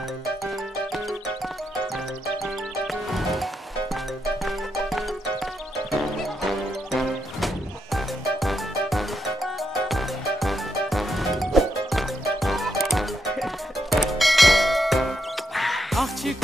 Աղջիկ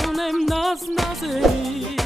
ունեմ նազ նազելի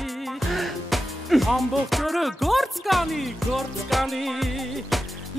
Ամբողջ օրը գործ կանի, գործ կանի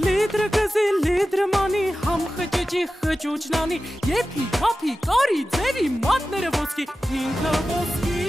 Լիդրը գզի, լիդրը մանի, համ խճճի, խճուճնանի Եփի, հապի, կարի, ձևի, մատները ոսկի, ինքը ոսկի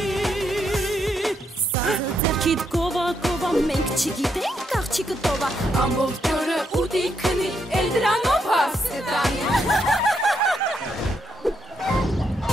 Սազը ձերքիդ գովա, գովա, մենք չգիտենք աղջիկը տովա Ամբողջ օրը ուտի քնի, էլ դրանով հաս կտանի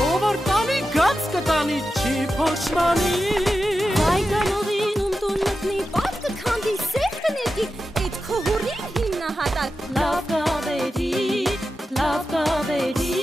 Ով որ տանի, գած կտանի, չի փոշմանի Բայգանողին լավ կավերի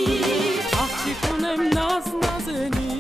Աղջիկ ունեմ նազ նազենի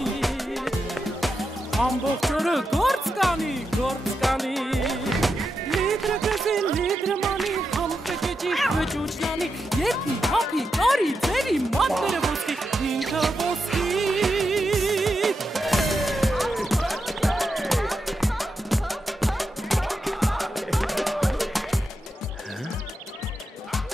Ամբողջ օրը գործ կանի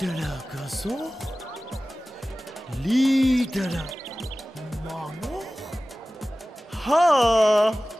Little castle, little mama, ha.